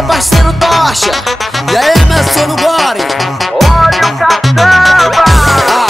meu parceiro Tocha. E aí, Emerson no Gore? Olha o caçamba! Ah,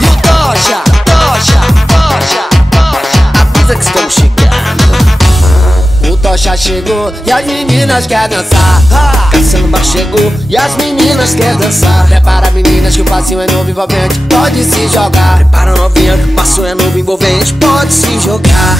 e o Tocha, Tocha, Tocha, Tocha. Avisa que estamos chegando. O Tocha chegou e as meninas querem dançar. Ah, Caçamba chegou e as meninas querem dançar. prepara meninas que o passinho é novo envolvente. Pode se jogar. Para novinha que o passo é novo envolvente, pode se jogar.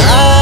Ah,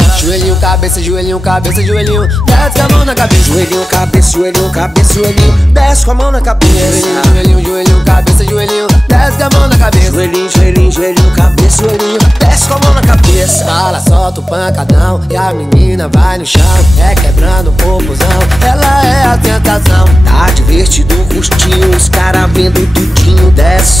Joelhinho, cabeça, joelhinho, cabeça, joelhinho. Desce com a mão na cabeça. Joelhinho, cabeça, joelhinho, cabeça, joelhinho. Desce com a mão na cabeça. Joelhinho, joelhinho, cabeça, joelhinho. Desce com a mão na cabeça. Joelhinho, joelhinho, joelhinho, cabeça, joelhinho. Desce com a mão na cabeça. Fala, solta o pancadão E a menina vai no chão É quebrando o popozão Ela é a tentação Tá divertido o rostinho, os cara vendo tudinho. Desce,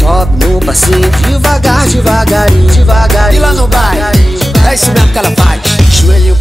sobe no passinho, devagar, devagarinho, devagarinho. E lá no baile É isso mesmo que ela faz Joelhinho,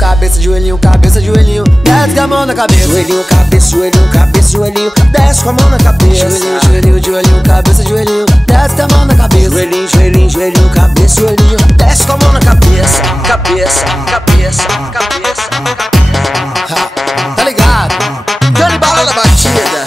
cabeça, joelhinho, cabeça, joelhinho Desce com a mão na cabeça Joelhinho, cabeça, joelhinho, cabeça, joelhinho. Desce com a mão na cabeça. Joelhinho, joelhinho, joelhinho, cabeça, joelhinho Desce com a mão na cabeça Joelhinho, joelhinho, joelhinho, cabeça, joelhinho. Desce com a mão na cabeça. Cabeça, cabeça, cabeça. Ha, Tá ligado? Dando bala na batida.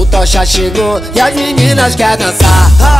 O Tocha chegou e as meninas querem dançar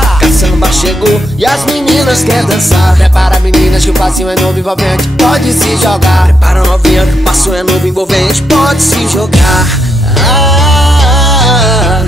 Caçamba chegou e as meninas querem dançar. Prepara meninas que o passinho é novo envolvente Pode se jogar Para novinha que o passo é novo envolvente, pode se jogar. Ah,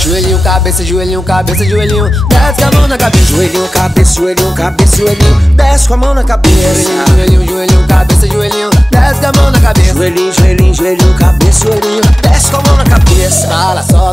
Joelhinho, cabeça, joelhinho, cabeça, joelhinho Desce a mão na cabeça Joelhinho, cabeça, joelhinho, cabeça, joelhinho. Desce com a mão na cabeça. Joelhinho, joelhinho, cabeça, joelhinho Desce a mão na cabeça Joelhinho, joelhinho, joelhinho, cabeça, joelhinho.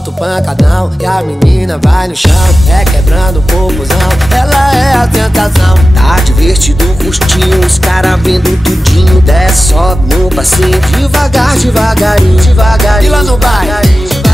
Solta o pancadão E a menina vai no chão É quebrando o popozão Ela é a tentação Tá divertido o rostinho, os cara vendo tudinho. Desce, sobe no passinho, devagar, devagarinho, devagarinho. E lá no baile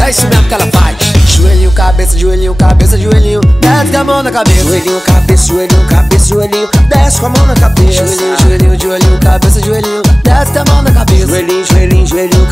É isso mesmo que ela faz Joelhinho, cabeça, joelhinho, cabeça, joelhinho Desce com a mão na cabeça Joelhinho, cabeça, joelhinho, cabeça, joelhinho. Desce com a mão na cabeça. Joelhinho, joelhinho, joelhinho, cabeça, joelhinho Desce com a mão na cabeça Joelhinho, joelhinho, joelhinho,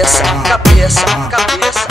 cabeça, cabeça, cabeça.